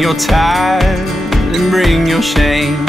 Your tithe and bring your shame.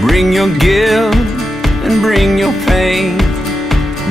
Bring your guilt and bring your pain.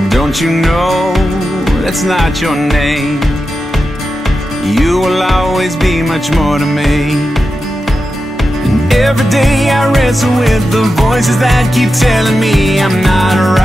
Don't you know that's not your name? You will always be much more to me. And every day I wrestle with the voices that keep telling me I'm not right.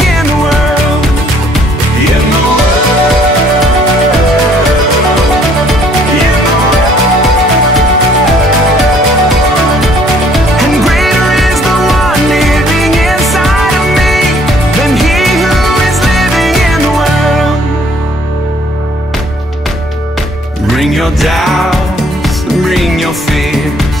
your doubts, bring your fears,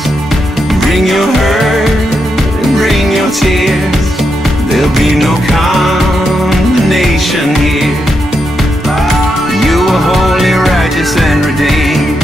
bring your hurt, and bring your tears. There'll be no condemnation here. You are holy, righteous, and redeemed.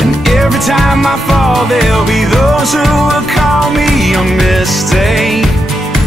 And every time I fall, there'll be those who will call me a mistake.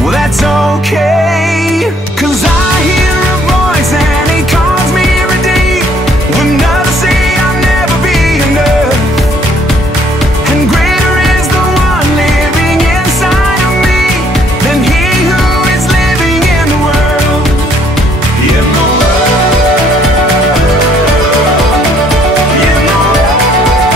Well, that's all.